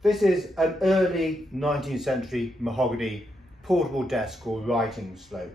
This is an early 19th century mahogany portable desk or writing slope.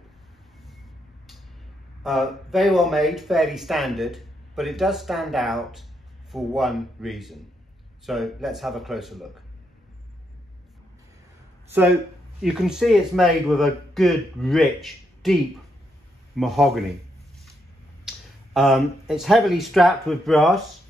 Uh, very well made, fairly standard, but it does stand out for one reason. So let's have a closer look. So you can see it's made with a good, rich, deep mahogany. Um, it's heavily strapped with brass.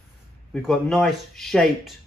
We've got nice shaped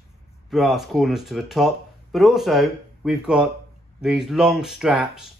brass corners to the top, but also we've got these long straps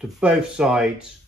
to both sides,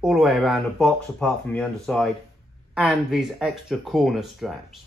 all the way around the box apart from the underside, and these extra corner straps.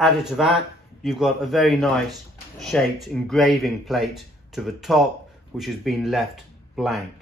Added to that, you've got a very nice shaped engraving plate to the top, which has been left blank.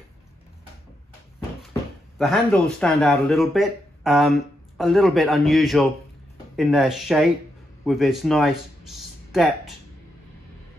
The handles stand out a little bit, um, a little bit unusual in their shape with this nice stepped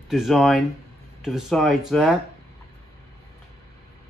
design to the sides there.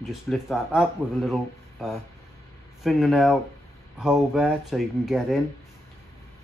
Just lift that up with a little uh, fingernail hole there so you can get in.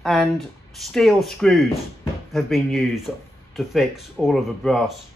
And steel screws have been used to fix all of the brass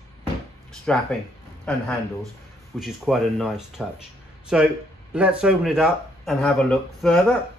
strapping and handles, which is quite a nice touch. So let's open it up and have a look further.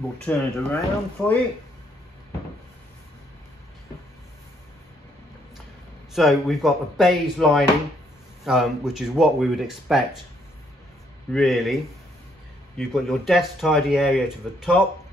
We'll turn it around for you. So we've got a baize lining, um, which is what we would expect, really. You've got your desk tidy area to the top,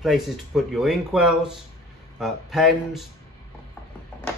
places to put your inkwells, uh, pens,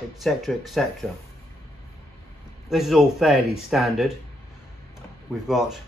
etc, etc. This is all fairly standard. We've got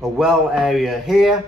a well area here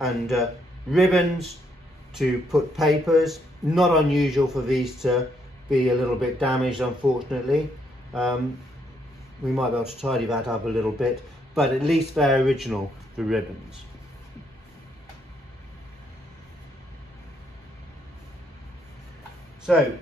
and uh, ribbons to put papers. Not unusual for these to be a little bit damaged, unfortunately. Um, we might be able to tidy that up a little bit, but at least they're original, the ribbons. So,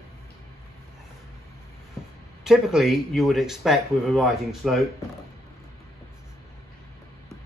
typically you would expect with a writing slope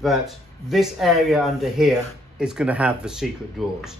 that this area under here is going to have the secret drawers.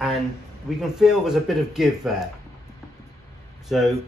And we can feel there's a bit of give there. So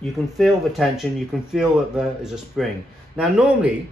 you can feel the tension you can feel that there is a spring. Now normally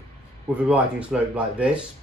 with a writing slope like this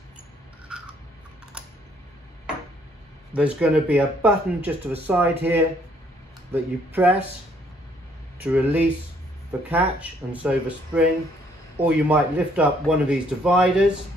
there's going to be a button just to the side here that you press to release the catch and so the spring or you might lift up one of these dividers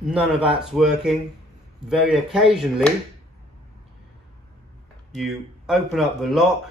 none of that's working very occasionally you open up the lock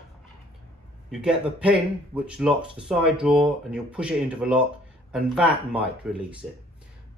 you get the pin which locks the side drawer and you'll push it into the lock and that might release it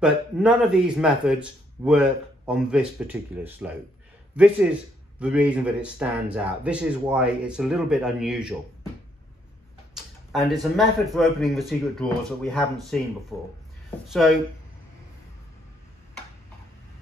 but none of these methods work on this particular slope this is the reason that it stands out. This is why it's a little bit unusual. And it's a method for opening the secret drawers that we haven't seen before. So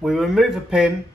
we remove a pin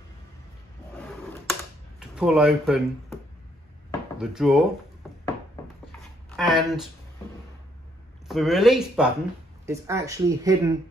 to pull open the drawer and the release button is actually hidden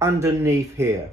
underneath here.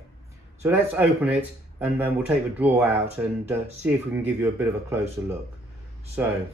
So let's open it and then we'll take the drawer out and uh, see if we can give you a bit of a closer look. So,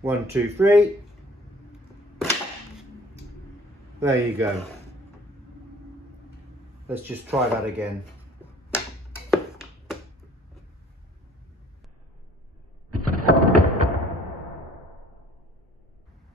one, two, three. There you go. Let's just try that again.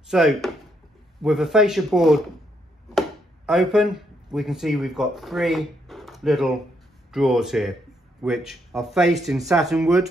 So, with the fascia board open, we can see we've got three little drawers here which are faced in satinwood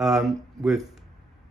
um, with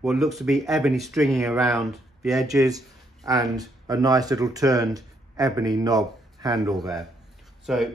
what looks to be ebony stringing around the edges and a nice little turned ebony knob handle there. So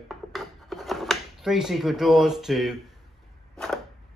three secret drawers to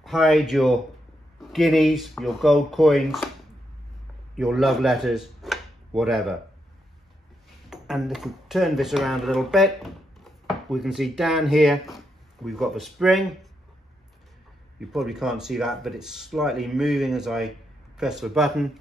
hide your guineas, your gold coins, your love letters, whatever. And if we turn this around a little bit, we can see down here We've got the spring. You probably can't see that, but it's slightly moving as I press the button.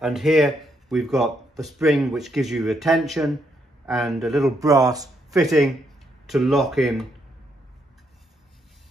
And here we've got the spring, which gives you the tension and a little brass fitting to lock in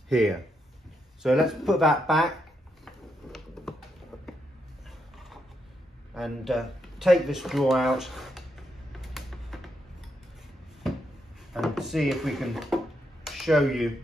here. So let's put that back and uh, take this drawer out and see if we can show you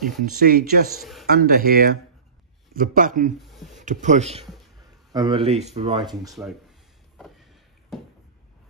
you can see just under here the button to push and release the writing slope.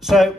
So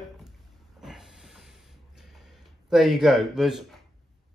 there you go. There's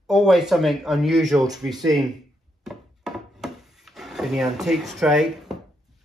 always something unusual to be seen in the antiques trade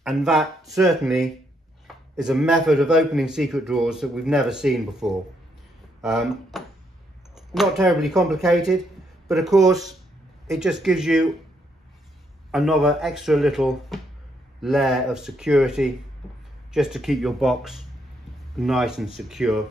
and that certainly is a method of opening secret drawers that we've never seen before. Um, not terribly complicated but of course it just gives you another extra little layer of security just to keep your box nice and secure.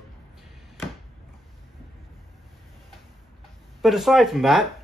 But aside from that,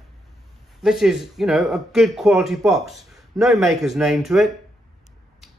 this is, you know, a good quality box. No maker's name to it,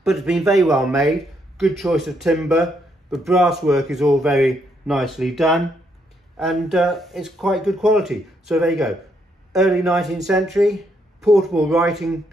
but it's been very well made. Good choice of timber. The brass work is all very nicely done and uh, it's quite good quality. So there you go. Early 19th century, portable writing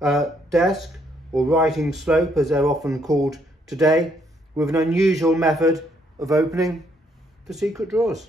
uh, desk or writing slope as they're often called today with an unusual method of opening the secret drawers.